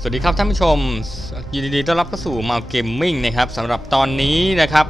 สวัสดีครับท่านผู้ชม ยินดีต้อนรับเข้าสู่มาเกมมิ่งนะครับสำหรับตอนนี้นะครับ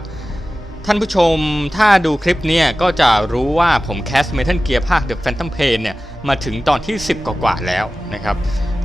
ท่านผู้ชมถ้าดูคลิปเนี้ก็จะรู้ว่าผมแคสเมทัลเกียร์ภาค The Phantom Pain เนี่ยมาถึงตอนที่ 10 กว่าๆแล้วนะครับ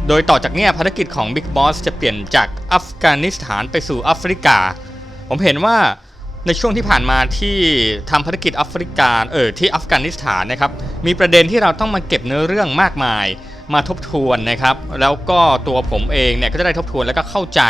โดยต่อจากเนี้ยภารกิจของ Big Boss จะเปลี่ยนจากอัฟกานิสถานไปสู่แอฟริกา ผมเห็นว่าในช่วงที่ผ่านมาที่ทำภารกิจแอฟริกาเออที่อัฟกานิสถานนะครับมีประเด็นที่เราต้องมาเก็บเนื้อเรื่องมากมาย มาทบทวนนะครับ แล้วก็ตัวผมเองเนี่ยก็จะได้ทบทวนแล้วก็เข้าใจ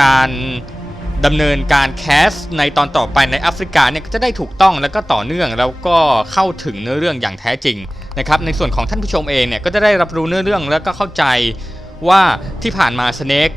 การดำเนินการแคสในตอนต่อไปในแอฟริกาเนี่ยก็จะได้ถูกต้องแล้วก็ต่อเนื่องแล้วก็เข้าถึงเนื้อเรื่องอย่างแท้จริงนะครับในส่วนของท่านผู้ชมเองเนี่ยก็จะได้รับรู้เนื้อเรื่องแล้วก็เข้าใจว่าที่ผ่านมาสเนก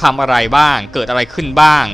ทำอะไรบ้าง เกิดอะไรขึ้นบ้าง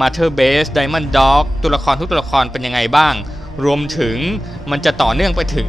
มาเธอร์เบสไดมอนด์ด็อกตัวละครทุกตัวละครเป็นยังไงบ้าง รวมถึงมันจะต่อเนื่องไปถึง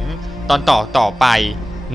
ตอนต่อต่อไป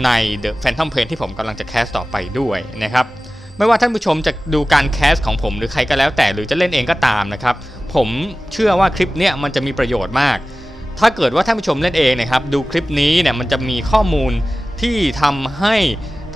ใน The Phantom Pain ที่ผมกำลังจะแคสต่อไปด้วยนะครับไม่ว่าท่านผู้ชมจะดูการแคสของผมหรือใครก็แล้วแต่หรือจะเล่นเองก็ตามนะครับผมเชื่อว่าคลิปเนี้ยมันจะมีประโยชน์มาก ถ้าเกิดว่าท่านผู้ชมเล่นเองนะครับดูคลิปนี้เนี่ยมันจะมีข้อมูลที่ทำให้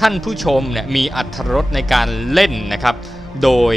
ท่านผู้ชมเนี่ยมีอัตรสในการเล่นนะครับ โดย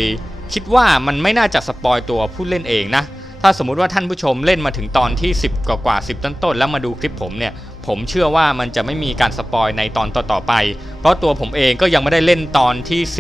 คิดว่ามันไม่น่าจะสปอยตัวผู้เล่นเองนะถ้าสมมุติว่าท่านผู้ชมเล่นมาถึงตอนที่ 10 กว่ากว่า10 ต้นๆแล้วมาดูคลิปผมเนี่ย ผมเชื่อว่ามันจะไม่มีการสปอยในตอนต่อๆไป เพราะตัวผมเองก็ยังไม่ได้เล่นตอนที่ 10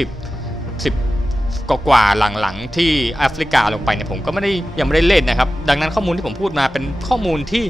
10กว่ากว่าหลังๆที่แอฟริกาลงไปเนี่ยผมก็ไม่ได้ยังไม่ได้เล่นนะครับ ดังนั้นข้อมูลที่ผมพูดมาเป็นข้อมูลที่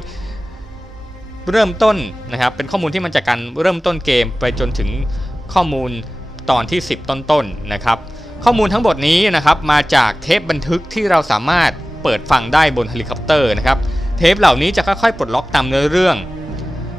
เริ่มต้นนะครับ เป็นข้อมูลที่มันจากการเริ่มต้นเกมไปจนถึงข้อมูลตอนที่ 10 ต้นๆนะครับ ข้อมูลทั้งหมดนี้นะครับมาจากเทปบันทึกที่เราสามารถเปิดฟังได้บนเฮลิคอปเตอร์นะครับ เทปเหล่านี้จะค่อยๆปลดล็อกตามเนื้อเรื่อง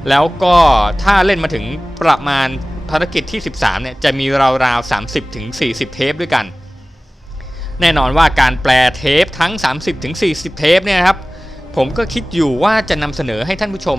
แล้วก็ถ้าเล่นมาถึงประมาณภารกิจที่ 13 เนี่ย จะมีราวๆ 30ถึง40 เทปด้วยกัน แน่นอนว่าการแปลเทปทั้ง 30ถึง40 เทปเนี่ยครับ ผมก็คิดอยู่ว่าจะนำเสนอให้ท่านผู้ชม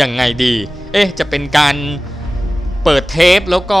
ยังไงดี เอ๊ะ จะเป็นการเปิดเทปแล้วก็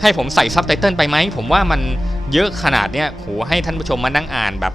ให้ผมใส่ซับไตเติลไปไหม ผมว่ามันเยอะขนาดเนี้ยโหให้ท่านผู้ชมมานั่งอ่านแบบ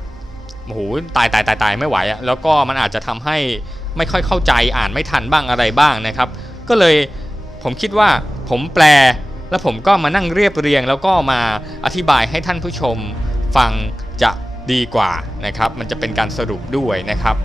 โอ้โหตายตายตายตายไม่ไหวอะแล้วก็มันอาจจะทำให้ ไม่ค่อยเข้าใจอ่านไม่ทันบ้างอะไรบ้างนะครับ ก็เลยผมคิดว่าผมแปลแล้วผมก็มานั่งเรียบเรียง แล้วก็มาอธิบายให้ท่านผู้ชมฟังจะดีกว่านะครับ มันจะเป็นการสรุปด้วยนะครับ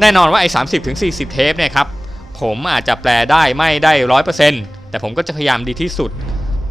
แน่นอนว่าไอ้30ถึง40เทปเนี่ยครับผมอาจจะแปลได้ไม่ได้ร้อยเปอร์เซ็นต์แต่ผมก็จะพยายามดีที่สุด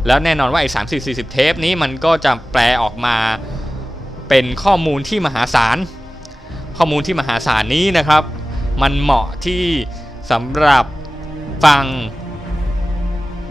แล้วแน่นอนว่าไอ้30 40เทปนี้มันก็จะแปลออกมาเป็นข้อมูลที่มหาศาล ข้อมูลที่มหาศาลนี้นะครับ มันเหมาะที่สำหรับฟัง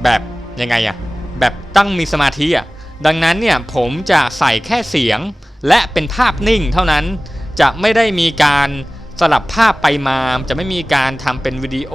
แบบยังไงอะแบบตั้งมีสมาธิอะดังนั้นเนี่ยผมจะใส่แค่เสียงและเป็นภาพนิ่งเท่านั้นจะไม่ได้มีการสลับภาพไปมาจะไม่มีการทำเป็นวิดีโอ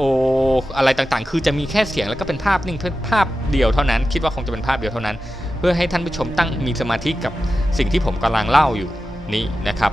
อะไรต่างๆ คือจะมีแค่เสียงแล้วก็เป็นภาพนิ่งเพื่อภาพเดียวเท่านั้น คิดว่าคงจะเป็นภาพเดียวเท่านั้น เพื่อให้ท่านผู้ชมตั้งมีสมาธิกับสิ่งที่ผมกำลังเล่าอยู่นี้นะครับ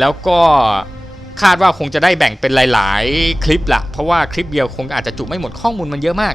แล้วก็ คาดว่าคงจะได้แบ่งเป็นหลาย ๆ คลิปละเพราะว่าคลิปเดียวคงอาจจะจุไม่หมดข้อมูลมันเยอะมาก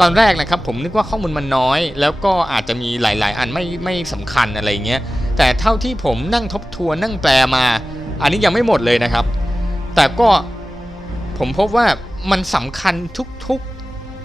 ตอนแรกนะครับผมนึกว่าข้อมูลมันน้อย แล้วก็อาจจะมีหลาย ๆ อันไม่ไม่สำคัญอะไรเงี้ยแต่เท่าที่ผมนั่งทบทวนนั่งแปลมา อันนี้ยังไม่หมดเลยนะครับ แต่ก็ผมพบว่ามันสำคัญทุก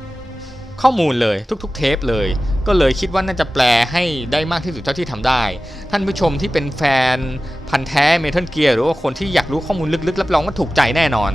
ๆ ข้อมูลเลยทุก ๆ เทปเลย ก็เลยคิดว่าน่าจะแปลให้ได้มากที่สุดเท่าที่ทำได้ ท่านผู้ชมที่เป็นแฟนพันธ์แท้เมทัลเกียร์หรือว่าคนที่อยากรู้ข้อมูลลึกๆรับรองว่าถูกใจแน่นอน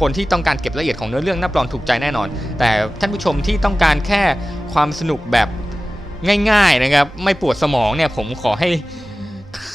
คนที่ต้องการเก็บรายละเอียดของเนื้อเรื่องนับรองถูกใจแน่นอน แต่ท่านผู้ชมที่ต้องการแค่ความสนุกแบบง่ายๆนะครับไม่ปวดสมองเนี่ยผมขอให้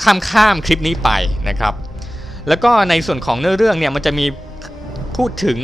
ข้ามข้ามคลิปนี้ไปนะครับ แล้วก็ในส่วนของเนื้อเรื่องเนี่ยมันจะมีพูดถึง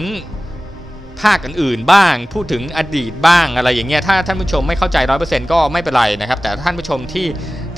ภาคอื่นๆบ้าง พูดถึงอดีตบ้างอะไรอย่างเงี้ยถ้าท่านผู้ชมไม่เข้าใจร้อยเปอร์เซ็นต์ก็ไม่เป็นไรนะครับ แต่ท่านผู้ชมที่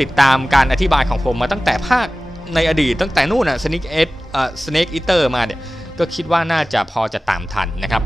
ติดตามการอธิบายของผมมาตั้งแต่ภาคในอดีตตั้งแต่นู่นอะ Snake e เอ่อ Snake Eater มาเนี่ยก็คิดว่าน่าจะพอจะตามทันนะครับ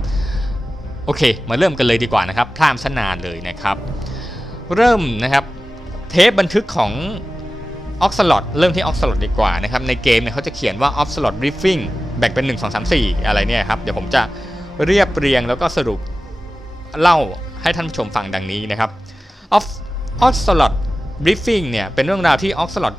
โอเค มาเริ่มกันเลยดีกว่านะครับพลามสนานเลยนะครับ เริ่มนะครับเทปบันทึกของออกซลอดเริ่มที่ออกซลอดดีกว่านะครับในเกมเนี่ยเขาจะเขียนว่าออกซลอดริฟฟิงแบ่งเป็น 1 2 3 4 อะไรเนี่ยครับ เดี๋ยวผมจะ เรียบเรียงแล้วก็สรุปเล่าให้ท่านผู้ชมฟังดังนี้นะครับออกซลอดริฟฟิงเนี่ยเป็นเรื่องราวที่ออกซลอด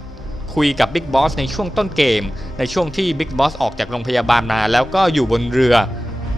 คุยกับ Big Boss ในช่วงต้นเกม ในช่วงที่ Big Boss ออกจากโรงพยาบาลมา แล้วก็อยู่บนเรือ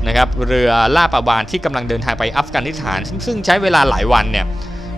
นะครับเรือล่าปลาวานที่กำลังเดินทางไปอัฟกานิสถาน ซึ่งใช้เวลาหลายวันเนี่ย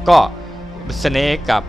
ก็สเนกกับ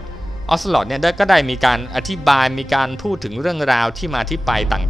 ออสลอดเนี่ยก็ได้มีการอธิบายมีการพูดถึงเรื่องราวที่มาที่ไปต่าง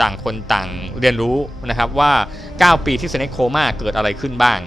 ต่างคนต่างเรียนรู้นะครับว่า 9 ปีที่สเนกโคม่าเกิดอะไรขึ้นบ้าง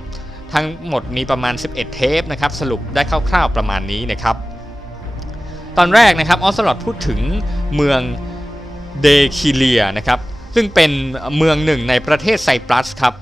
ทั้งหมดมีประมาณ 11 เทปนะครับสรุปได้คร่าวๆประมาณนี้นะครับ ตอนแรกนะครับออสลอดพูดถึงเมืองเดคิเลียนะครับซึ่งเป็นเมืองหนึ่งในประเทศไซปรัสครับ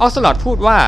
ออสลอดพูดว่า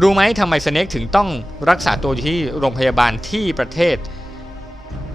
รู้ไหมทำไมสเนกถึงต้องรักษาตัวอยู่ที่โรงพยาบาลที่ประเทศ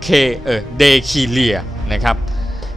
เคเออเดคิเลียนะครับ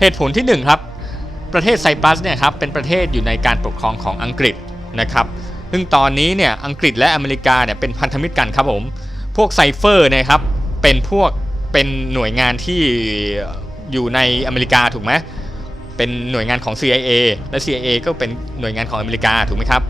เหตุผลที่หนึ่งครับ ประเทศไซปรัสเนี่ยครับเป็นประเทศอยู่ในการปกครองของอังกฤษนะครับซึ่งตอนนี้เนี่ยอังกฤษและอเมริกาเนี่ยเป็นพันธมิตรกันครับผม พวกไซเฟอร์เนะครับเป็นพวกเป็นหน่วยงานที่อยู่ในอเมริกาถูกไหมเป็นหน่วยงานของ CIA และ CIA ก็เป็นหน่วยงานของอเมริกาถูกไหมครับ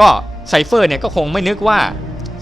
ก็ไซเฟอร์เนี่ยก็คงไม่นึกว่า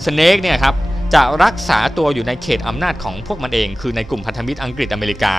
สเนกเนี่ยครับจะรักษาตัวอยู่ในเขตอำนาจของพวกมันเอง คือในกลุ่มพันธมิตรอังกฤษอเมริกา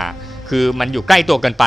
คือมันอยู่ใกล้ตัวเกันไป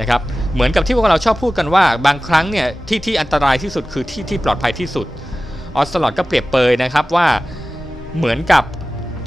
นะครับเหมือนกับที่พวกเราชอบพูดกันว่าบางครั้งเนี่ยที่ที่อันตรายที่สุดคือที่ที่ปลอดภัยที่สุดออสลอดก็เปรียบเปยนะครับว่าเหมือนกับ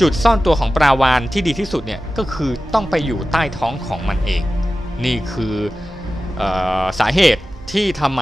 จุดซ่อนตัวของปลาวานที่ดีที่สุดเนี่ยก็คือต้องไปอยู่ใต้ท้องของมันเอง นี่คือออสาเหตุที่ทำไม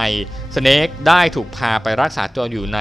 สเนกได้ถูกพาไปรักษาตัวอยู่ใน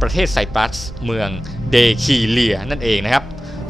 ประเทศไซปรัสเมืองเดคีเลียนั่นเองนะครับ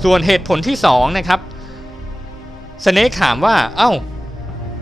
ส่วนเหตุผลที่2นะครับ สเนกถามว่าเอ้า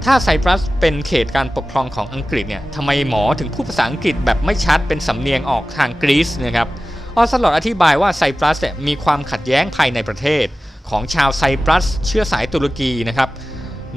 ถ้าไซปรัสเป็นเขตการปกครองของอังกฤษเนี่ยทำไมหมอถึงพูดภาษาอังกฤษแบบไม่ชัดเป็นสำเนียงออกทางกรีซนะครับออสลอดอธิบายว่าไซปรัสเนี่ยมีความขัดแย้งภายในประเทศ ของชาวไซปรัส เชื้อสายตุรกีนะครับ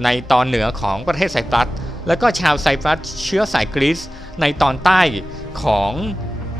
ในตอนเหนือของประเทศไซปรัส แล้วก็ชาวไซปรัส เชื้อสายกรีซในตอนใต้ของ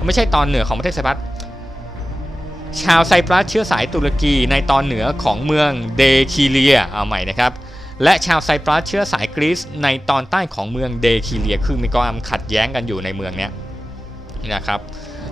ไม่ใช่ตอนเหนือของประเทศไซปรัส ชาวไซปรัสเชื้อสายตุรกีในตอนเหนือของเมืองเดคีเลียเอาใหม่นะครับ และชาวไซปรัสเชื้อสายกรีซในตอนใต้ของเมืองเดคีเลีย คือมีความขัดแย้งกันอยู่ในเมืองนี้นะครับ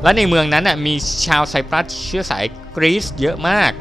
และในเมืองนั้นน่ะมีชาวไซปรัสเชื้อสายกรีซเยอะมาก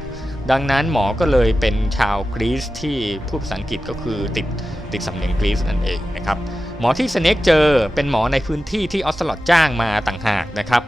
ดังนั้นหมอก็เลยเป็นชาวกรีซที่พูดภาษาอังกฤษก็คือติดติดสำเนียงกรีซนั่นเองนะครับ หมอที่สเนกเจอเป็นหมอในพื้นที่ที่ออสลอดจ้างมาต่างหากนะครับ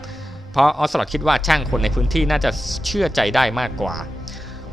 เพราะออสลอดคิดว่าช่างคนในพื้นที่น่าจะเชื่อใจได้มากกว่า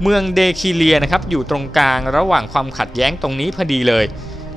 เมืองเดคิเลียนะครับอยู่ตรงกลางระหว่างความขัดแย้งตรงนี้พอดีเลย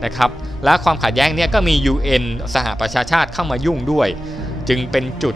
นะครับและความขัดแย้งเนี้ยก็มี UN สหประชาชาติเข้ามายุ่งด้วย จึงเป็นจุด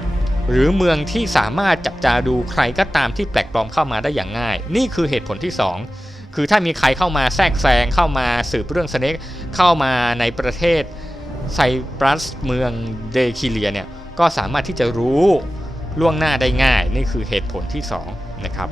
หรือเมืองที่สามารถจับตาดูใครก็ตามที่แปลกปลอมเข้ามาได้อย่างง่าย นี่คือเหตุผลที่ 2 คือถ้ามีใครเข้ามาแทรกแซงเข้ามาสืบเรื่องสเนกเข้ามาในประเทศไซปรัสเมืองเดคิเลียเนี่ยก็สามารถที่จะรู้ ล่วงหน้าได้ง่าย นี่คือเหตุผลที่2นะครับ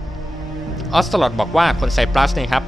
ออสตลอดบอกว่าคนไซปรัสเนี่ยครับ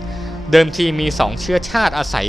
เดิมทีมี 2 เชื้อชาติอาศัย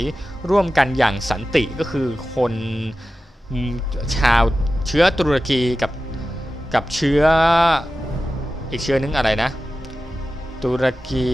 ร่วมกันอย่างสันติก็คือคนชาวเชื้อตุรกีกับกับเชื้ออีกเชื้อนึงอะไรนะ ตุรกี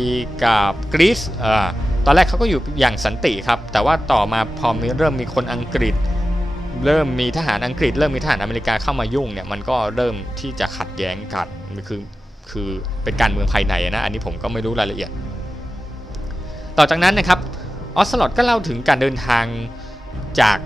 กับกรีซอ่าตอนแรกเขาก็อยู่อย่างสันติครับ แต่ว่าต่อมาพอมีเริ่มมีคนอังกฤษ เริ่มมีทหารอังกฤษ เริ่มมีทหารอเมริกาเข้ามายุ่งเนี่ยมันก็เริ่มที่จะขัดแย้งกันคือคือเป็นการเมืองภายในนะอันนี้ผมก็ไม่รู้รายละเอียด ต่อจากนั้นนะครับออสลอดก็เล่าถึงการเดินทางจาก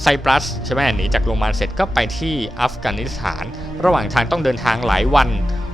ไซปรัสใช่ไหมหนีจากโรงพยาบาลเสร็จก็ไปที่อัฟกานิสถาน ระหว่างทางต้องเดินทางหลายวัน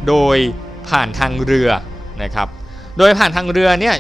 โดยผ่านทางเรือนะครับ โดยผ่านทางเรือเนี่ย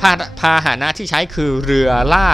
พาพาหานะที่ใช้คือเรือล่า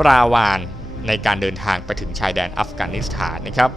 ปลาวาน ในการเดินทางไปถึงชายแดนอัฟกานิสถานนะครับ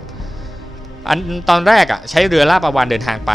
อันตอนแรกอะใช้เรือล่าปลาวานเดินทางไป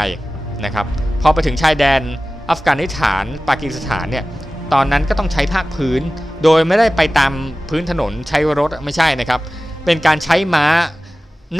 นะครับพอไปถึงชายแดนอัฟกานิสถานปากีสถานเนี่ยตอนนั้นก็ต้องใช้ภาคพื้น โดยไม่ได้ไปตามพื้นถนนใช้รถไม่ใช่นะครับ เป็นการใช้ม้า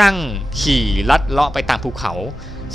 นั่งขี่ลัดเลาะไปตามภูเขา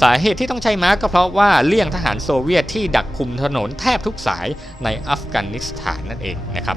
สาเหตุที่ต้องใช้ม้าก็เพราะว่าเลี่ยงทหารโซเวียตที่ดักคุมถนนแทบทุกสายในอัฟกานิสถานนั่นเองนะครับ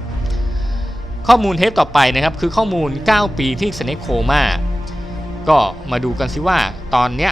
ข้อมูลเทปต่อไปนะครับคือข้อมูล 9 ปีที่สเนคโคมาก็มาดูกันสิว่าตอนเนี้ย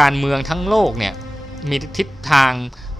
การเมืองทั้งโลกเนี่ยมีทิศทาง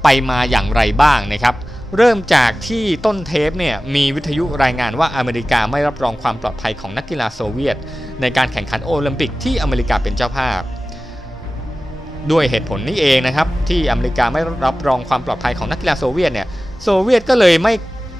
ไปมาอย่างไรบ้างนะครับ เริ่มจากที่ต้นเทปเนี่ยมีวิทยุรายงานว่าอเมริกาไม่รับรองความปลอดภัยของนักกีฬาโซเวียต ในการแข่งขันโอลิมปิกที่อเมริกาเป็นเจ้าภาพ ด้วยเหตุผลนี้เองนะครับที่อเมริกาไม่รับรองความปลอดภัยของนักกีฬาโซเวียตเนี่ยโซเวียตก็เลยไม่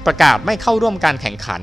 ประกาศไม่เข้าร่วมการแข่งขัน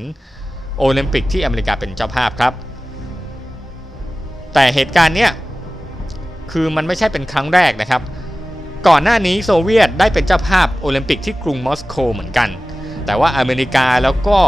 โอลิมปิกที่อเมริกาเป็นเจ้าภาพครับ แต่เหตุการณ์เนี้ยคือมันไม่ใช่เป็นครั้งแรกนะครับ ก่อนหน้านี้โซเวียตได้เป็นเจ้าภาพโอลิมปิกที่กรุงมอสโกเหมือนกัน แต่ว่าอเมริกาแล้วก็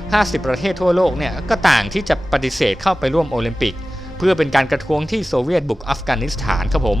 50 ประเทศทั่วโลกเนี่ยก็ต่างที่จะปฏิเสธเข้าไปร่วมโอลิมปิก เพื่อเป็นการกระท้วงที่โซเวียตบุกอัฟกานิสถานครับผม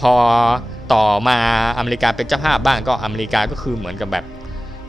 พอต่อมาอเมริกาเป็นเจ้าภาพบ้างก็อเมริกาก็คือเหมือนกับแบบ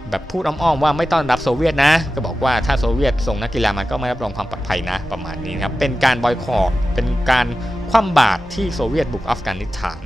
แบบพูดอ้อมๆว่าไม่ต้อนรับโซเวียตนะ ก็บอกว่าถ้าโซเวียตส่งนักกีฬามาก็ไม่รับรองความปลอดภัยนะประมาณนี้ครับเป็นการบอยคอรเป็นการคว่ำบาตรที่โซเวียตบุกอัฟกานิสถาน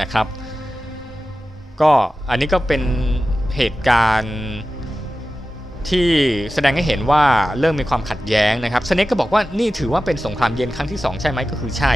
นะครับ ก็อันนี้ก็เป็นเหตุการณ์ที่แสดงให้เห็นว่าเริ่มมีความขัดแย้งนะครับสเนกก็บอกว่านี่ถือว่าเป็นสงครามเย็นครั้งที่ 2 ใช่ไหมก็คือใช่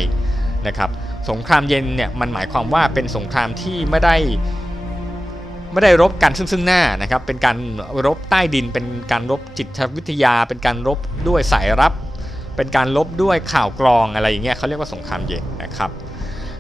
นะครับ สงครามเย็นเนี่ยมันหมายความว่าเป็นสงครามที่ไม่ได้ ไม่ได้รบกันซึ่งซึ่งหน้านะครับ เป็นการรบใต้ดิน เป็นการรบจิตวิทยา เป็นการรบด้วยสายรับ เป็นการรบด้วยข่าวกรองอะไรอย่างเงี้ยเขาเรียกว่าสงครามเย็นนะครับ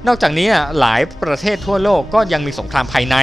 นอกจากนี้หลายประเทศทั่วโลกก็ยังมีสงครามภายใน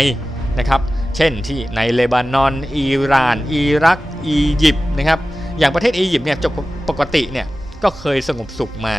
นะครับ เช่นที่ในเลบานอน อิหร่าน อิรัก อียิปต์นะครับ อย่างประเทศอียิปต์เนี่ยจบปกติเนี่ยก็เคยสงบสุขมา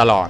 ตลอด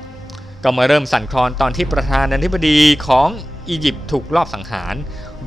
ก็มาเริ่มสั่นคลอนตอนที่ประธานาธิบดีของ อียิปต์ถูกลอบสังหาร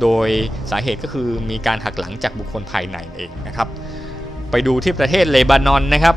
โดยสาเหตุก็คือมีการหักหลังจากบุคคลภายในเองนะครับ ไปดูที่ประเทศเลบานอนนะครับ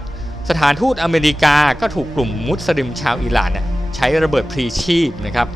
สถานทูตอเมริกาก็ถูกกลุ่มมุสลิมชาวอิหร่านใช้ระเบิดพลีชีพนะครับ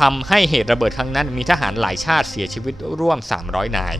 ทำให้เหตุระเบิดครั้งนั้นมีทหารหลายชาติเสียชีวิตร่วม 300 นาย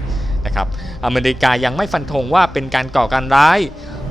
นะครับ อเมริกายังไม่ฟันธงว่าเป็นการก่อการร้าย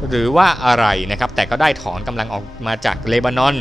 หรือว่าอะไรนะครับ แต่ก็ได้ถอนกำลังออกมาจากเลบานอน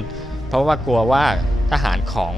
เพราะว่ากลัวว่าทหารของ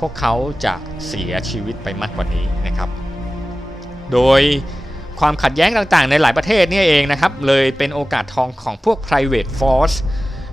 พวกเขาจะเสียชีวิตไปมากกว่านี้นะครับ โดยความขัดแย้งต่างๆ ในหลายประเทศนี่เองนะครับ เลยเป็นโอกาสทองของพวก private force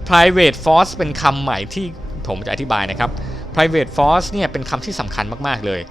private force เป็นคำใหม่ที่ผมจะอธิบายนะครับ private force เนี่ยเป็นคำที่สำคัญมากๆเลย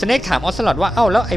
Snake ถามออสลอดว่า เอ้าแล้วไอ้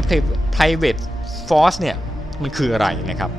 private force เนี่ยมันคืออะไรนะครับ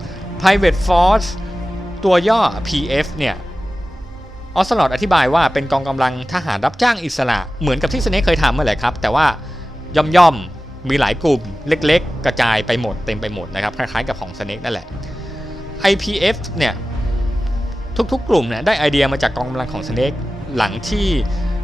private force ตัวย่อ PF เนี่ย ออสลอดอธิบายว่าเป็นกองกำลังทหารรับจ้างอิสระ เหมือนกับที่ Snake เคยทำเมื่อไหร่ครับ แต่ว่าย่อมๆมีหลายกลุ่มเล็กๆ กระจายไปหมดเต็มไปหมดนะครับ คล้ายๆกับของ Snake นั่นแหละ IPF เนี่ยทุกๆ กลุ่มเนี่ยได้ไอเดียมาจากกองกำลังของ Snake หลังที่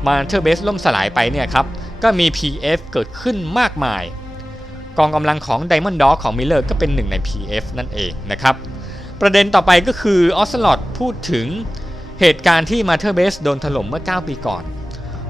มาเทอร์เบสล่มสลายไปเนี่ยครับก็มี PF เกิดขึ้นมากมาย กองกำลังของ Diamond Dog ของ Miller ก็เป็นหนึ่งใน PF นั่นเองนะครับ ประเด็นต่อไปก็คือออสลอดพูดถึง เหตุการณ์ที่มาเทอร์เบสโดนถล่มเมื่อ 9 ปีก่อน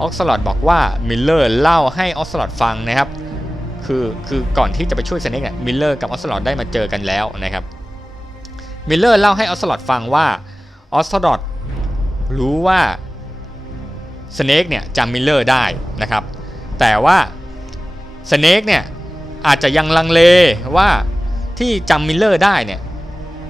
ออสลอดบอกว่ามิลเลอร์เล่าให้ออสลอดฟังนะครับ คือคือก่อนที่จะไปช่วยสเน็กเนี่ยมิลเลอร์กับออสลอดได้มาเจอกันแล้วนะครับ มิลเลอร์เล่าให้ออสลอดฟังว่าออสลอดรู้ว่าสเน็กเนี่ยจำมิลเลอร์ได้นะครับ แต่ว่าสเน็กเนี่ยอาจจะยังลังเลว่าที่จำมิลเลอร์ได้เนี่ย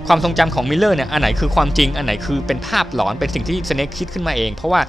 ความทรงจำของมิลเลอร์เนี่ยอันไหนคือความจริง อันไหนคือเป็นภาพหลอนเป็นสิ่งที่สเน็กคิดขึ้นมาเอง เพราะว่า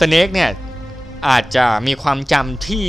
สเน็กเนี่ยอาจจะมีความจำที่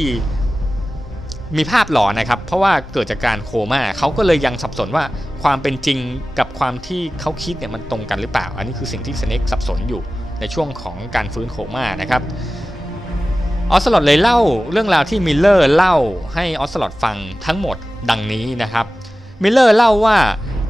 มีภาพหลอนนะครับ เพราะว่าเกิดจากการโคม่าเขาก็เลยยังสับสนว่าความเป็นจริงกับความที่เขาคิดเนี่ยมันตรงกันหรือเปล่า อันนี้คือสิ่งที่สเน็กสับสนอยู่ในช่วงของการฟื้นโคม่านะครับออสลอดเลยเล่าเรื่องราวที่มิลเลอร์เล่าให้ออสลอดฟังทั้งหมดดังนี้นะครับมิลเลอร์เล่าว่า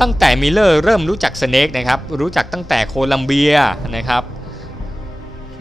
ตั้งแต่มิลเลอร์เริ่มรู้จักสเน็กนะครับรู้จักตั้งแต่โคลัมเบียนะครับ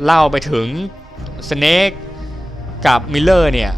เล่าไปถึงสเน็กกับมิลเลอร์เนี่ย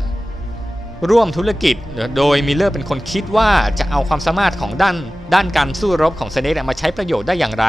ร่วมธุรกิจโดยมิลเลอร์เป็นคนคิดว่าจะเอาความสามารถของด้านด้านการสู้รบของสเน็กมาใช้ประโยชน์ได้อย่างไร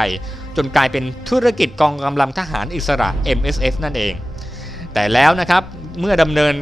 จนกลายเป็นธุรกิจกองกำลังทหารอิสระ MSF นั่นเอง แต่แล้วนะครับเมื่อดำเนิน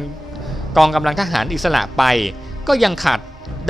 กองกำลังทหารอิสระไป ก็ยังขาด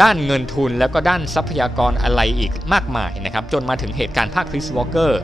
ด้านเงินทุนแล้วก็ด้านทรัพยากรอะไรอีกมากมายนะครับ จนมาถึงเหตุการณ์ภาคคริสวอเกอร์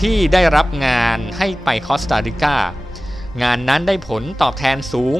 ที่ได้รับงานให้ไปคอสตาริกางานนั้นได้ผลตอบแทนสูง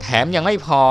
แถมยังไม่พอ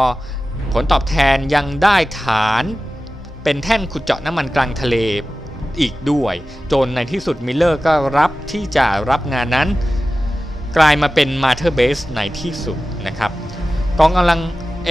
ผลตอบแทนยังได้ฐานเป็นแท่นขุดเจาะน้ำมันกลางทะเลอีกด้วย จนในที่สุดมิลเลอร์ก็รับที่จะรับงานนั้น กลายมาเป็นมาเธอร์เบสในที่สุดนะครับกองกำลัง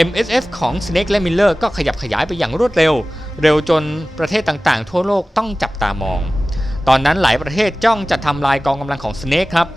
MSF ของ Snake และ Miller ก็ขยับขยายไปอย่างรวดเร็ว เร็วจนประเทศต่างๆ ทั่วโลกต้องจับตามอง ตอนนั้นหลายประเทศจ้องจะทำลายกองกำลังของ Snake ครับ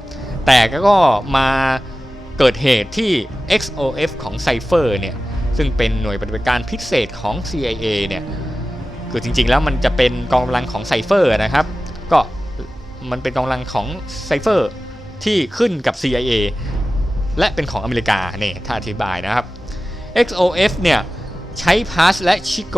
แต่ก็มาเกิดเหตุที่ XOF ของ Cypher เนี่ย ซึ่งเป็นหน่วยปฏิบัติการพิเศษของ CIA เนี่ย คือจริงๆ แล้วมันจะเป็นกองกำลังของ Cypher นะครับ ก็มันเป็นกองกำลังของ Cypher ที่ขึ้นกับ CIA และเป็นของอเมริกาเนี่ยถ้าอธิบายนะครับ XOF เนี่ยใช้พาสและชิโก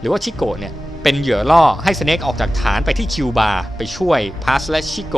หรือว่าชิโกเนี่ยเป็นเหยื่อล่อให้สเนกออกจากฐานไปที่คิวบาไปช่วยพาสและชิโก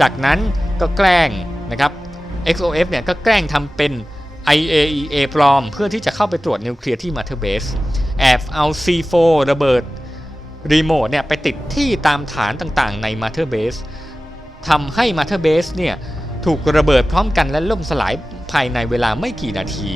จากนั้นก็แกล้งนะครับ XOF เนี่ยก็แกล้งทำเป็น IAEA ปลอม เพื่อที่จะเข้าไปตรวจนิวเคลียร์ที่มาเธอร์เบสแอบเอา C4 ระเบิดรีโมทเนี่ยไปติดที่ตามฐานต่างๆในมาเธอร์เบสทำให้มาเธอร์เบสเนี่ยถูกระเบิดพร้อมกันและล่มสลายภายในเวลาไม่กี่นาที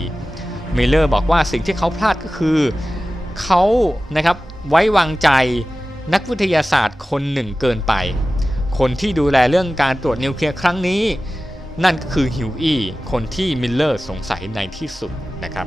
มิลเลอร์บอกว่าสิ่งที่เขาพลาดก็คือเขานะครับไว้วางใจนักวิทยาศาสตร์คนหนึ่งเกินไป คนที่ดูแลเรื่องการตรวจนิวเคลียร์ครั้งนี้ นั่นก็คือฮิวอี้คนที่มิลเลอร์สงสัยในที่สุดนะครับ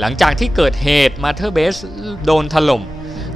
หลังจากที่เกิดเหตุมาเธอร์เบสโดนถล่ม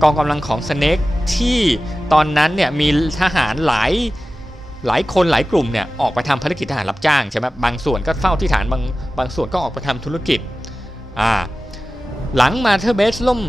กองกำลังของสเนกที่ตอนนั้นเนี่ยมีทหารหลาย หลายคนหลายกลุ่มเนี่ยออกไปทำภารกิจทหารรับจ้างใช่ไหมบางส่วนก็เฝ้าที่ฐานบางบางส่วนก็ออกไปทำธุรกิจอ่าหลังมาเธอร์เบสล่ม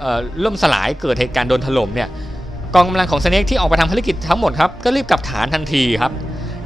เอ่อล่มสลายเกิดเหตุการณ์โดนถล่มเนี่ยกองกำลังของสเนกที่ออกไปทำภารกิจทั้งหมดครับก็รีบกลับฐานทันทีครับ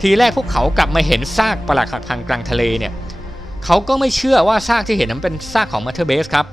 ทีแรกพวกเขากลับมาเห็นซากปรักหักพังกลางทะเลเนี่ยเขาก็ไม่เชื่อว่าซากที่เห็นนั้นเป็นซากของมาเธอร์เบสครับ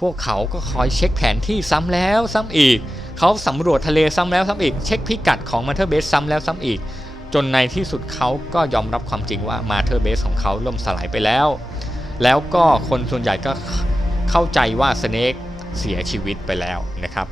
พวกเขาก็คอยเช็คแผนที่ซ้ำแล้วซ้ำอีก เขาสำรวจทะเลซ้ำแล้วซ้ำอีก เช็คพิกัดของมาเธอร์เบสซ้ำแล้วซ้ำอีก จนในที่สุดเขาก็ยอมรับความจริงว่ามาเธอร์เบสของเขาล่มสลายไปแล้ว แล้วก็คนส่วนใหญ่ก็เข้าใจว่าสเนกเสียชีวิตไปแล้วนะครับ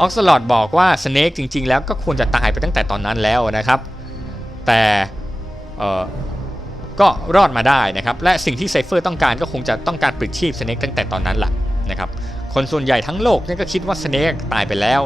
ออกซลอดบอกว่าสเนกจริง ๆ แล้วก็ควรจะตายไปตั้งแต่ตอนนั้นแล้วนะครับ แต่ก็รอดมาได้นะครับ และสิ่งที่ไซเฟอร์ต้องการก็คงจะต้องการปลิดชีพสเนกตั้งแต่ตอนนั้นแหละนะครับ คนส่วนใหญ่ทั้งโลกนี่ก็คิดว่าสเนกตายไปแล้ว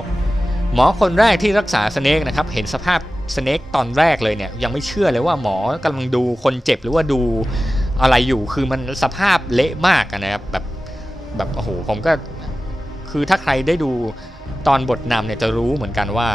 หมอคนแรกที่รักษาสเนกนะครับเห็นสภาพสเนกตอนแรกเลยเนี่ยยังไม่เชื่อเลยว่าหมอกำลังดูคนเจ็บหรือว่าดูอะไรอยู่คือมันสภาพเละมากนะครับแบบแบบโอ้โหผมก็คือถ้าใครได้ดูตอนบทนำเนี่ยจะรู้เหมือนกันว่า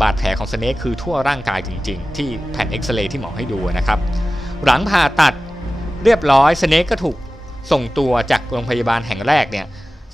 บาดแผลของสเนกคือทั่วร่างกายจริง ๆ ที่แผ่นเอ็กซเรย์ที่หมอให้ดูนะครับ หลังผ่าตัดเรียบร้อยสเนกก็ถูกส่งตัวจากโรงพยาบาลแห่งแรกเนี่ย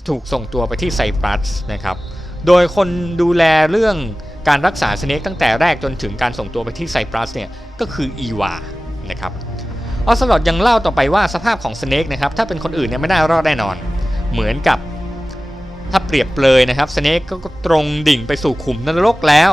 ถูกส่งตัวไปที่ไซปรัสนะครับ โดยคนดูแลเรื่องการรักษาสเนกตั้งแต่แรกจนถึงการส่งตัวไปที่ไซปรัสเนี่ยก็คืออีวานะครับออสลอดยังเล่าต่อไปว่าสภาพของสเนกนะครับถ้าเป็นคนอื่นเนี่ยไม่น่ารอดแน่นอน เหมือนกับถ้าเปรียบเปรยนะครับสเนกก็ตรงดิ่งไปสู่ขุมนรกแล้ว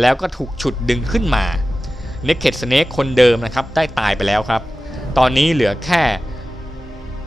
แล้วก็ถูกฉุดดึงขึ้นมาเน k เ d ดสเนกคนเดิมนะครับได้ตายไปแล้วครับ ตอนนี้เหลือแค่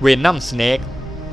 เวนัมสเนก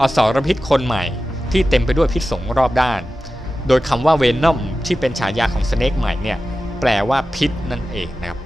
อสรพิษคนใหม่ที่เต็มไปด้วยพิษสงรอบด้าน โดยคำว่าเวนนัมที่เป็นฉายาของสเนกใหม่เนี่ยแปลว่าพิษนั่นเองนะครับ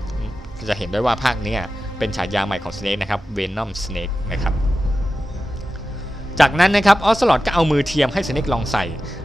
จะเห็นได้ว่าภาคเนี้เป็นฉายาใหม่ของสเนกนะครับเวนนัมสเนกนะครับจากนั้นนะครับออสลอดก็เอามือเทียมให้สเนกลองใส่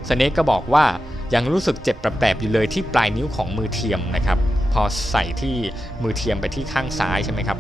สเนกก็บอกว่ายังรู้สึกเจ็บแปลบๆอยู่เลยที่ปลายนิ้วของมือเทียมนะครับ พอใส่ที่มือเทียมไปที่ข้างซ้ายใช่ไหมครับ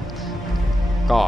ก็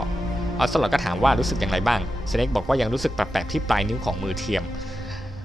ออสลอดก็ถามว่ารู้สึกอย่างไรบ้างสเนกบอกว่ายังรู้สึกแปลกๆที่ปลายนิ้วของมือเทียม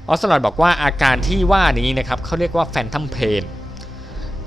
ออสลอดบอกว่าอาการที่ว่านี้นะครับเขาเรียกว่าแฟนทัมเพน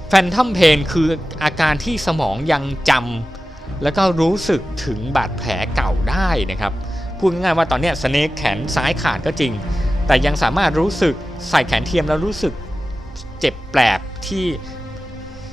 แฟนทัมเพนคืออาการที่สมองยังจำแล้วก็รู้สึกถึงบาดแผลเก่าได้นะครับพูดง่ายๆว่าตอนนี้สเนกแขนซ้ายขาดก็จริง แต่ยังสามารถรู้สึกใส่แขนเทียมแล้วรู้สึกเจ็บแปลบที่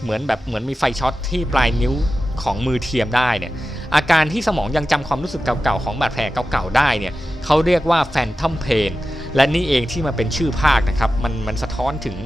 เหมือนแบบเหมือนมีไฟช็อตที่ปลายนิ้วของมือเทียมได้เนี่ย อาการที่สมองยังจำความรู้สึกเก่าๆของบาดแผลเก่าๆได้เนี่ยเขาเรียกว่าแฟนทัมเพนและนี่เองที่มาเป็นชื่อภาคนะครับมันมันสะท้อนถึง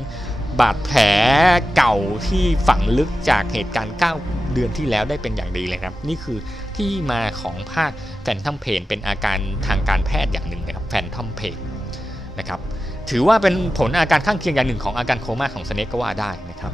บาดแผลเก่าที่ฝังลึกจากเหตุการณ์ 9 เดือนที่แล้วได้เป็นอย่างดีเลยครับ นี่คือที่มาของภาคแฟนทัมเพนเป็นอาการทางการแพทย์อย่างหนึ่งนะครับแฟนทัมเพนนะครับถือว่าเป็นผลอาการข้างเคียงอย่างหนึ่งของอาการโคม่าของสเนกก็ว่าได้นะครับ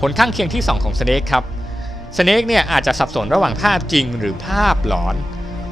ผลข้างเคียงที่ 2 ของสเนกครับ สเนกเนี่ยอาจจะสับสนระหว่างภาพจริงหรือภาพหลอน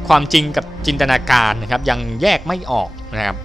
ความจริงกับจินตนาการนะครับยังแยกไม่ออกนะครับ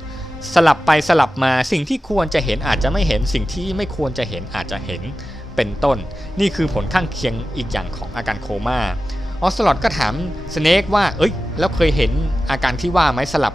สลับไปสลับมาสิ่งที่ควรจะเห็นอาจจะไม่เห็นสิ่งที่ไม่ควรจะเห็นอาจจะเห็นเป็นต้น นี่คือผลข้างเคียงอีกอย่างของอาการโคม่าออสลอดก็ถามสเนกว่าเอ้ยแล้วเคยเห็นอาการที่ว่าไหมสลับ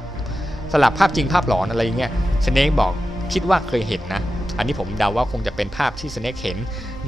สลับภาพจริงภาพหลอนอะไรเงี้ยสเนกบอกคิดว่าเคยเห็นนะ อันนี้ผมเดาว่าคงจะเป็นภาพที่สเนกเห็น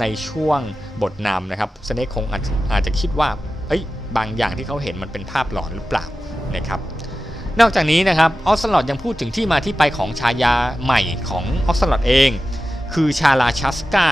ในช่วงบทนำนะครับสเนกคงอาจอาจจะคิดว่าเอ้ยบางอย่างที่เขาเห็นมันเป็นภาพหลอนหรือเปล่านะครับนอกจากนี้นะครับออสลอดยังพูดถึงที่มาที่ไปของฉายาใหม่ของออสลอดเอง คือชาลาชัสกา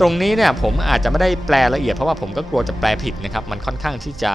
ตรงนี้เนี่ยผมอาจจะไม่ได้แปลละเอียดเพราะว่าผมก็กลัวจะแปลผิดนะครับมันค่อนข้างที่จะ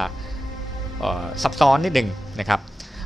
ซับซ้อนนิดหนึ่งนะครับ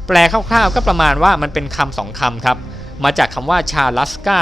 แปลคร่าวๆก็ประมาณว่ามันเป็นคำสองคำครับมาจากคำว่าชาลัสกา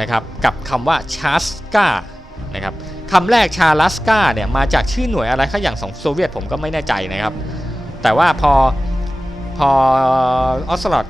นะครับกับคำว่าชาสกานะครับคำแรกชาลัสกาเนี่ยมาจากชื่อหน่วยอะไรข้อย่างของโซเวียตผมก็ไม่แน่ใจนะครับ แต่ว่าพอพอออสลอด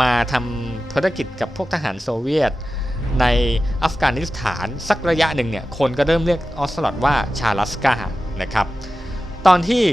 มาทำภารกิจกับพวกทหารโซเวียต ในอัฟกานิสถานสักระยะหนึ่งเนี่ยคนก็เริ่มเรียกออสลอดว่าชาลัสกานะครับตอนที่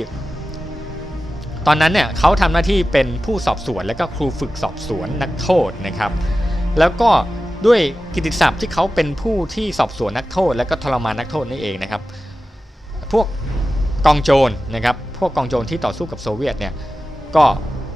ตอนนั้นเนี่ยเขาทำหน้าที่เป็นผู้สอบสวนและก็ครูฝึกสอบสวนนักโทษนะครับ แล้วก็ด้วยกิตติศัพท์ที่เขาเป็นผู้ที่สอบสวนนักโทษ และก็ทรมานนักโทษนี่เองนะครับ พวกกองโจรนะครับ พวกกองโจรที่ต่อสู้กับโซเวียตเนี่ย ก็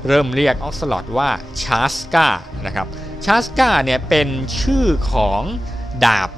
เริ่มเรียกออกสลอดว่าชาสกานะครับ ชาสกาเนี่ยเป็นชื่อของดาบ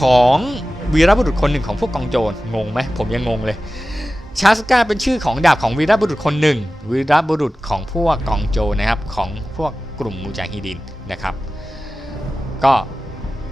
ของวีรบุรุษคนหนึ่งของพวกกองโจรงงไหมผมยังงงเลยชาสกาเป็นชื่อของดาบของวีรบุรุษคนหนึ่งวีรบุรุษของพวกกองโจรนะครับของพวก กลุ่มมูจาฮิดินนะครับ ก็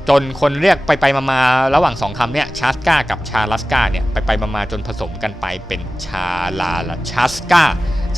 จนคนเรียกไปไปมามาระหว่างสองคำเนี่ยชาสกากับชาลัสกาเนี่ยไปไปมามาจนผสมกันไปเป็นชาลาลาชาสกา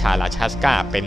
ชาลาชาสกาเป็น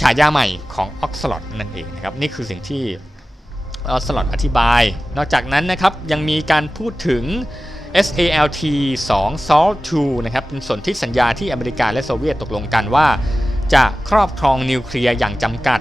ฉายาใหม่ของออกสลอดนั่นเองนะครับนี่คือสิ่งที่ออกสลอดอธิบาย นอกจากนั้นนะครับยังมีการพูดถึง SALT 2 SALT 2นะครับเป็นส่วนที่สัญญาที่อเมริกาและโซเวียตตกลงกันว่า จะครอบครองนิวเคลียร์อย่างจำกัด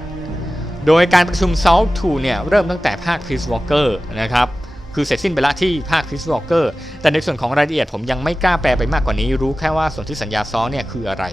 โดยการประชุม SALT 2เนี่ยเริ่มตั้งแต่ภาค Peace Walker นะครับคือเสร็จสิ้นไปแล้วที่ภาค Peace Walker แต่ในส่วนของรายละเอียดผมยังไม่กล้าแปลไปมากกว่านี้ รู้แค่ว่าส่วนที่สัญญาซ้อนเนี่ยคืออะไร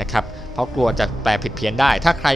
นะครับเพราะกลัวจะแปลผิดเพี้ยนได้ ถ้าใคร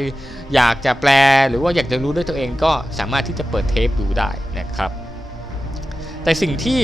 อยากจะแปลหรือว่าอยากจะรู้ด้วยตัวเองก็สามารถที่จะเปิดเทปดูได้นะครับแต่สิ่งที่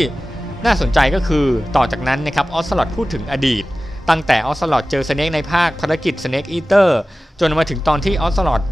น่าสนใจก็คือต่อจากนั้นนะครับออสลอดพูดถึงอดีต ตั้งแต่ออสลอดเจอสเนกในภาคภารกิจสเนกอีเตอร์จนมาถึงตอนที่ออสลอด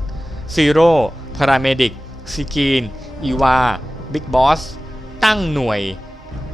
ซีโร่พาราเมดิกซิกีนอีวาบิ๊กบอสตั้งหน่วย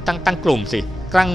ตั้งตั้งกลุ่มสิตั้ง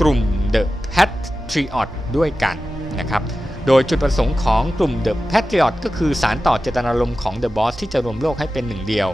กลุ่ม The Patriot ด้วยกันนะครับโดยจุดประสงค์ของกลุ่ม The Patriot ก็คือสารต่อเจตนารมณ์ของ The Boss ที่จะรวมโลกให้เป็นหนึ่งเดียว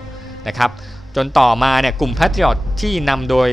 นะครับจนต่อมาเนี่ยกลุ่ม Patriot ที่นำโดย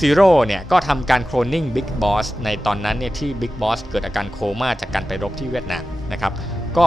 Zero เนี่ยก็ทำการโคลนนิ่ง Big Boss ในตอนนั้นเนี่ยที่ Big Boss เกิดอาการโคม่าจากการไปรบที่เวียดนามนะครับก็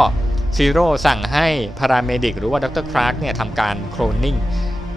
Zero สั่งให้พาราเมดิกหรือว่าดรคลาร์กเนี่ยทำการโคลนนิ่ง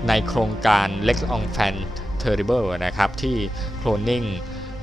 ในโครงการ Lex on Fan Terrible นะครับที่โคลนนิ่ง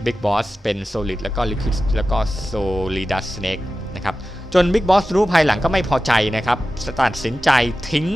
Big Boss เป็น Solid แล้วก็ Liquid แล้วก็ Solidus Snake นะครับจน Big Boss รู้ภายหลังก็ไม่พอใจนะครับตัดสินใจทิ้ง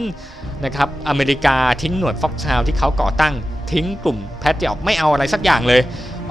นะครับอเมริกาทิ้งหน่วย Fox Town ที่เขาก่อตั้ง ทิ้งกลุ่มแพทริออกไม่เอาอะไรสักอย่างเลย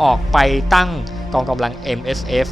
ออกไปตั้งกองกำลัง MSF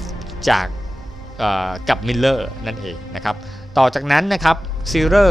จากกับมิลเลอร์นั่นเองนะครับ ต่อจากนั้นนะครับซีโร่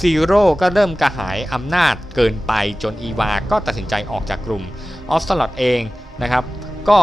ซีโร่ก็เริ่มกระหายอำนาจเกินไปจนอีวา ก็ตัดสินใจออกจากกลุ่มออสตลอดเองนะครับ ก็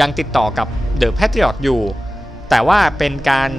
ยังติดต่อกับเดอะแพทริออตอยู่ แต่ว่าเป็นการ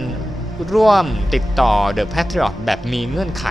ร่วมติดต่อเดอะแพทริอตแบบมีเงื่อนไข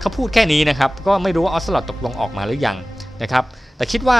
เขาพูดแค่นี้นะครับ ก็ไม่รู้ว่าออสตลอดตกลงออกมาหรือยังนะครับ แต่คิดว่า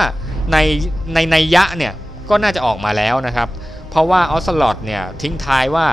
ในในในยะเนี่ยก็น่าจะออกมาแล้วนะครับ เพราะว่าออสลอดเนี่ยทิ้งท้ายว่า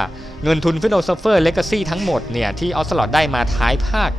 เงินทุน Philosopher Legacy ทั้งหมดเนี่ยที่ออสลอดได้มาท้ายภาค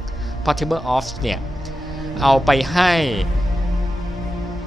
Possible Off เนี่ยเอาไปให้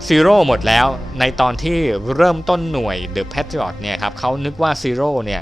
ซีโร่หมดแล้วในตอนที่เริ่มต้นหน่วย The Patriot เนี่ยครับเขานึกว่าซีโร่เนี่ย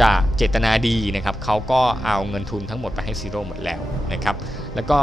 จะเจตนาดีนะครับเขาก็เอาเงินทุนทั้งหมดไปให้ซีโร่หมดแล้วนะครับ แล้วก็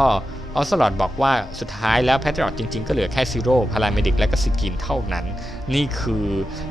ออสลอดบอกว่าสุดท้ายแล้วแพทริอตจริงๆ ก็เหลือแค่ซีโร่พาราเมดิกและก็สกินเท่านั้น นี่คือ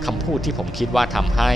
คำพูดที่ผมคิดว่าทำให้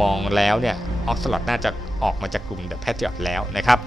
มองแล้วเนี่ยออสลอดน่าจะออกมาจากกลุ่มเดอะแพทริอตแล้วนะครับ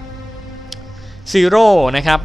ซีโร่นะครับ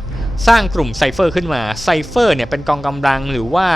สร้างกลุ่มไซเฟอร์ขึ้นมาไซเฟอร์เนี่ยเป็นกองกำลังหรือว่า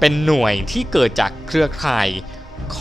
เป็นหน่วยที่เกิดจากเครือข่าย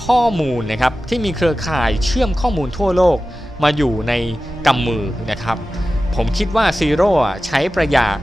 ข้อมูลนะครับที่มีเครือข่ายเชื่อมข้อมูลทั่วโลกมาอยู่ในกำมือนะครับ ผมคิดว่าซีโร่ใช้ประโยชน์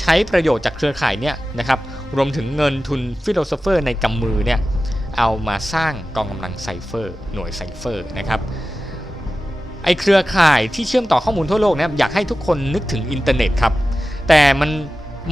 ใช้ประโยชน์จากเครือข่ายเนี่ยนะครับรวมถึงเงินทุนฟิโลโซเฟอร์ในกำมือเนี่ยเอามาสร้างกองกำลังไซเฟอร์หน่วยไซเฟอร์นะครับไอเครือข่ายที่เชื่อมต่อข้อมูลทั่วโลกเนี่ยอยากให้ทุกคนนึกถึงอินเทอร์เน็ตครับแต่มัน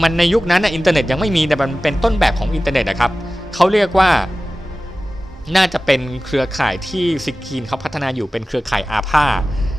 มันในยุคนั้นนะอินเทอร์เน็ตยังไม่มีแต่มันเป็นต้นแบบของอินเทอร์เน็ตนะครับเขาเรียกว่า น่าจะเป็นเครือข่ายที่ซิกีนเขาพัฒนาอยู่เป็นเครือข่ายอาภา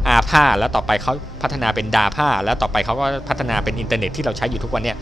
อาภาแล้วต่อไปเขาพัฒนาเป็นดาภาแล้วต่อไปเขาก็พัฒนาเป็นอินเทอร์เน็ตที่เราใช้อยู่ทุกวันเนี่ย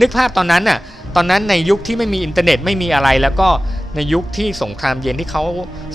นึกภาพตอนนั้นน่ะตอนนั้นในยุคที่ไม่มีอินเทอร์เน็ตไม่มีอะไร แล้วก็ในยุคที่สงครามเย็นที่เขา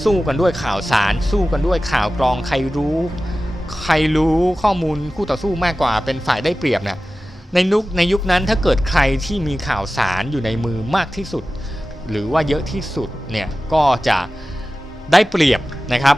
สู้กันด้วยข่าวสาร สู้กันด้วยข่าวกรองใครรู้ ใครรู้ข้อมูลคู่ต่อสู้มากกว่าเป็นฝ่ายได้เปรียบเนี่ยในยุคในยุคนั้นถ้าเกิดใครที่มีข่าวสารอยู่ในมือมากที่สุด หรือว่าเยอะที่สุดเนี่ยก็จะได้เปรียบนะครับ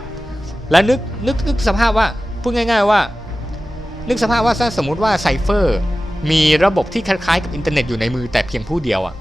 และนึกนึกนึกสภาพว่าพูดง่าย ๆว่า นึกสภาพว่าถ้าสมมติว่าไซเฟอร์มีระบบที่คล้ายๆกับอินเทอร์เน็ตอยู่ในมือแต่เพียงผู้เดียวอะ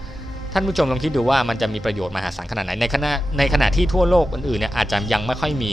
ท่านผู้ชมลองคิดดูว่ามันจะมีประโยชน์มหาศาลขนาดไหนในขณะในขณะที่ทั่วโลกอื่นๆเนี่ยอาจจะยังไม่ค่อยมี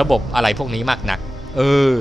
ระบบอะไรพวกนี้มากนัก เออ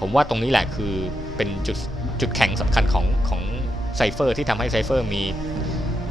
ผมว่าตรงนี้แหละคือเป็นจุดจุดแข็งสำคัญของของไซเฟอร์ที่ทำให้ไซเฟอร์มี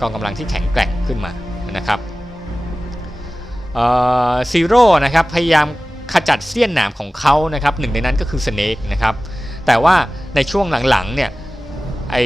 กองกำลังที่แข็งแกร่งขึ้นมานะครับซีโร่นะครับพยายามขจัดเสี้ยนหนามของเขานะครับหนึ่งในนั้นก็คือสเนกนะครับแต่ว่าในช่วงหลังๆเนี่ยไอ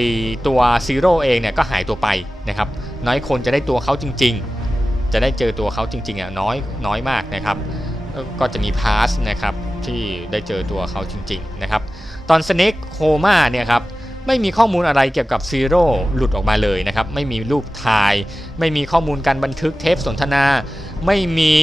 ตัวซีโร่เองเนี่ยก็หายตัวไปนะครับน้อยคนจะได้ตัวเขาจริง ๆ จะได้เจอตัวเขาจริงๆอะน้อยน้อยมากนะครับก็จะมีพาสนะครับที่ได้เจอตัวเขาจริงๆนะครับตอนสเนกโคม่าเนี่ยครับ ไม่มีข้อมูลอะไรเกี่ยวกับซีโร่หลุดออกมาเลยนะครับ ไม่มีรูปถ่าย ไม่มีข้อมูลการบันทึกเทปสนทนา ไม่มี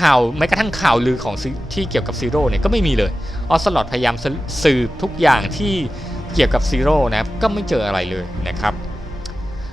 ข่าวแม้กระทั่งข่าวลือของที่เกี่ยวกับซีโร่เนี่ยก็ไม่มีเลยออสลอดพยายามสืบทุกอย่างที่เกี่ยวกับซีโร่นะครับก็ไม่เจออะไรเลยนะครับ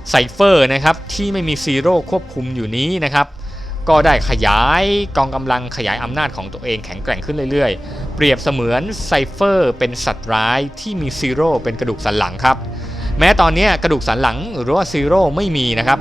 ไซเฟอร์นะครับที่ไม่มีซีโร่ควบคุมอยู่นี้นะครับ ก็ได้ขยายกองกำลังขยายอำนาจของตัวเองแข็งแกร่งขึ้นเรื่อยๆ เปรียบเสมือนไซเฟอร์เป็นสัตว์ร้ายที่มีซีโร่เป็นกระดูกสันหลังครับ แม้ตอนนี้กระดูกสันหลังหรือว่าซีโร่ไม่มีนะครับ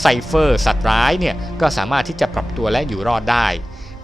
ไซเฟอร์สัตว์ร้ายเนี่ยก็สามารถที่จะปรับตัวและอยู่รอดได้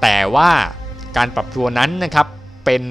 แต่ว่าการปรับตัวนั้นนะครับเป็น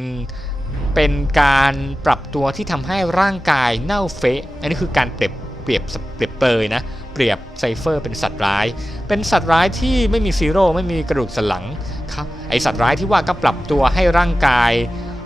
เป็นการปรับตัวที่ทำให้ร่างกายเน่าเฟะอันนี้คือการเปรียบเปรียบเปรียบเปยนะ ปรียบไซเฟอร์เป็นสัตว์ร้าย เป็นสัตว์ร้ายที่ไม่มีซีโร่ไม่มีกระดูกสันหลังครับไอสัตว์ร้ายที่ว่าก็ปรับตัวให้ร่างกาย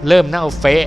เริ่มเน่าเฟะ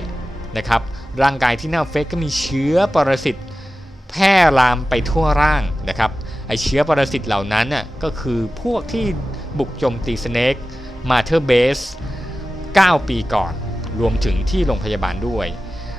นะครับร่างกายที่เน่าเฟะก็มีเชื้อปรสิตแพร่ลามไปทั่วร่างนะครับไอเชื้อปรสิตเหล่านั้นน่ะก็คือพวกที่บุกโจมตีสเนกมาเธอร์เบส9 ปีก่อน รวมถึงที่โรงพยาบาลด้วย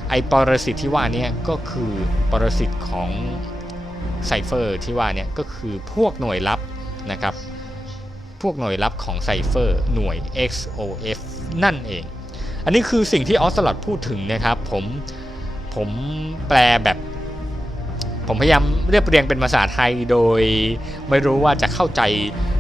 ไอปรสิตที่ว่านี้ก็คือปรสิตของ ไซเฟอร์ที่ว่าเนี่ยก็คือพวกหน่วยลับนะครับ พวกหน่วยลับของไซเฟอร์หน่วย XOF นั่นเอง อันนี้คือสิ่งที่ออสลอดพูดถึงนะครับ ผมผมแปลแบบ ผมพยายามเรียบเรียงเป็นภาษาไทยโดยไม่รู้ว่าจะเข้าใจ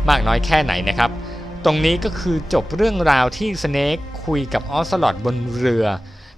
มากน้อยแค่ไหนนะครับ ตรงนี้ก็คือจบเรื่องราวที่สเนกคุยกับออสลอดบนเรือ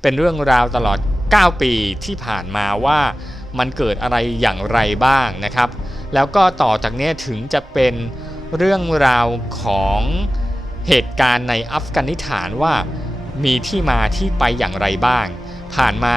เป็นเรื่องราวตลอด 9 ปีที่ผ่านมาว่า มันเกิดอะไรอย่างไรบ้างนะครับ แล้วก็ต่อจากนี้ถึงจะเป็นเรื่องราวของเหตุการณ์ในอัฟกานิสถานว่ามีที่มาที่ไปอย่างไรบ้าง ผ่านมา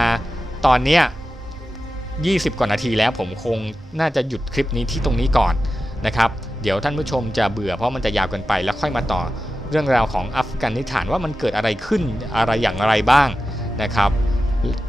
ตอนนี้20 กว่านาทีแล้วผมคงน่าจะหยุดคลิปนี้ที่ตรงนี้ก่อนนะครับ เดี๋ยวท่านผู้ชมจะเบื่อเพราะมันจะยาวเกินไปแล้วค่อยมาต่อเรื่องราวของอัฟกานิสถานว่ามันเกิดอะไรขึ้นอะไรอย่างไรบ้างนะครับ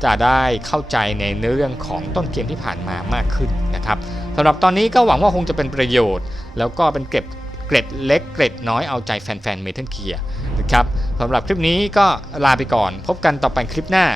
จะได้เข้าใจในเนื้อเรื่องของต้นเกมที่ผ่านมามากขึ้นนะครับสำหรับตอนนี้ก็หวังว่าคงจะเป็นประโยชน์ แล้วก็เป็นเก็บเกร็ดเล็กเกร็ดน้อยเอาใจแฟนๆเมทัลเกียร์นะครับสำหรับคลิปนี้ก็ลาไปก่อน พบกันต่อไปคลิปหน้า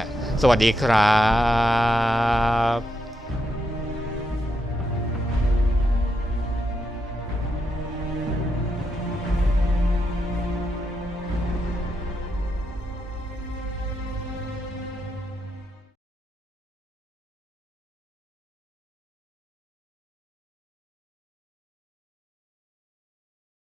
สวัสดีครับ